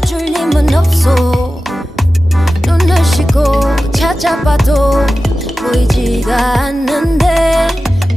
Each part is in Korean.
붙잡아줄 님은 없어. 눈을 씻고 찾아봐도 보이지가 않는데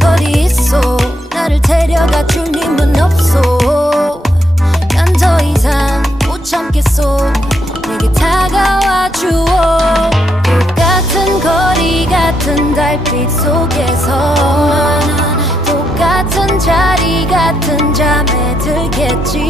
어디 있어? 나를 데려가 줄 님은 없어. 난 더 이상 못 참겠어. 내게 다가와 주어. 똑같은 거리 같은 달빛 속에서 똑같은 자리 같은 잠에 들겠지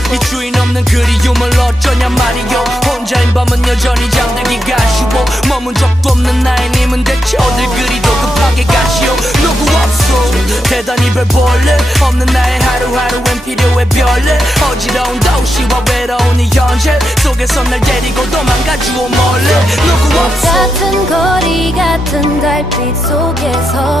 그리움을 어쩌냐 말이여 혼자인 밤은 여전히 잠들기가 쉬워. 머문 적도 없는 나의 님은 대체 어딜 그리도 급하게 가시오. 누구 없어 대단히 별 볼일 없는 나의 하루하루엔 필요해 별일 어지러운 도시와 외로운 이 현실 속에서 날 데리고 도망가주오 몰래. 누구 없어 같은 거리 같은 달빛 속에서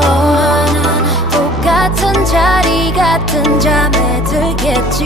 똑같은 자리 같은 잠에 들겠지.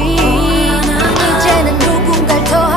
이제는 누군가를 더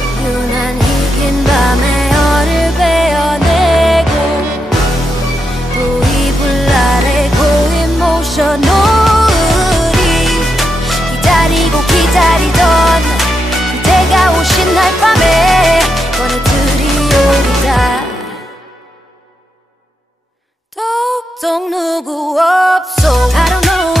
똑똑 누구 없어 I don't know I don't know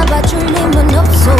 붙잡아줄 님은 없어.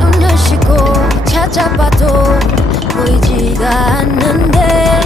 눈을 씻고 찾아봐도 보이지가 않는데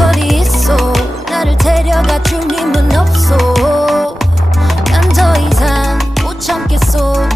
어디 있어. 나를 데려가 줄 님은 없어. 난 더 이상 못 참겠어.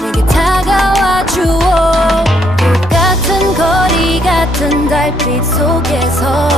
내게 다가와 주어. 똑같은 거리 같은 달빛 속에서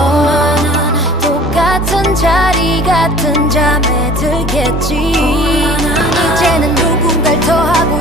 똑같은 자리 같은 잠에 들겠지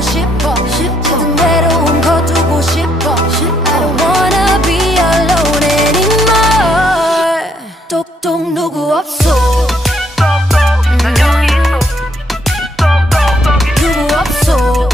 싶어 모든 외로움 거두고 싶어 I don't wanna be alone anymore. 똑똑 누구 없어? 누구 없어?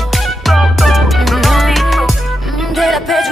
음, 대답해줘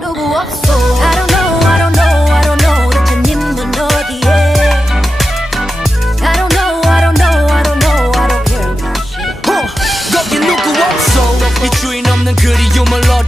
누구 없어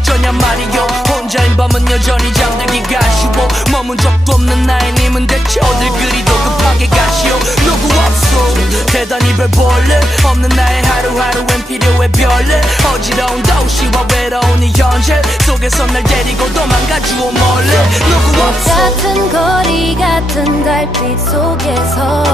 어쩌냐 말이여 혼자인 밤은 여전히 잠들기가 쉬워 머문 적도 없는 나의 님은 대체 어딜 그리도 급하게 가시오. 누구 없어? 대단히 별 볼일 없는 나의 하루하루엔 필요해 별일 어지러운 도시와 외로운 이 현실 속에서 날 데리고 도망가주오 몰래. 누구 없어? 같은 거리 같은 달빛 속에서.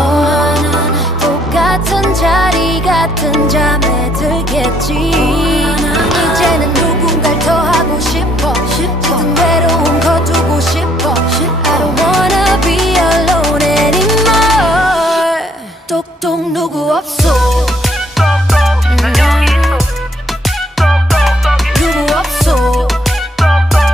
똑 같은 자리 같은 잠에 들겠지. 이제는 누군가를 더 하고 싶어. 모든 외로움 거두고 싶어. I don't wanna be alone anymore. 똑똑 누구 없어? 난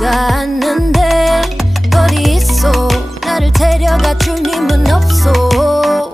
왔는데 어디 있어? 나를 데려가 줄 님은 없어.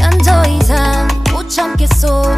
난 더 이상 못 참겠어.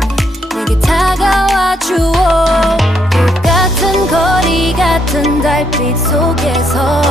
내게 다가와 주어. 똑같은 거리 같은 달빛 속에서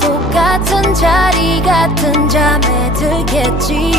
똑같은 자리 같은 잠에 들겠지.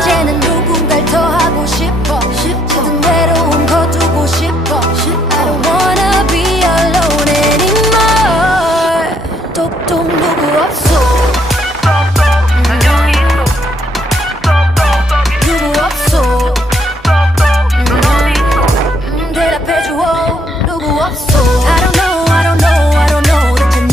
이제는 누군가를 더 하고 싶어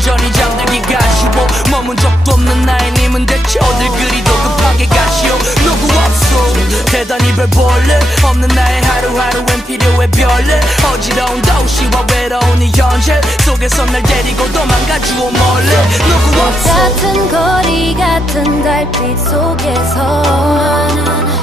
여전히 잠들기가 쉬워 머문 적도 없는 나의 님은 대체 어딜 그리도 급하게 가시오. 누구 없어. 대단히 별 볼일 없는 나의 하루하루엔 필요해 별일 어지러운 도시와 외로운 이 현실 속에서 날 데리고 도망가주오 몰래. 누구 없어. 같은 거리 같은 달빛 속에서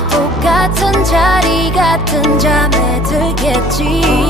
똑같은 자리 같은 잠에 들겠지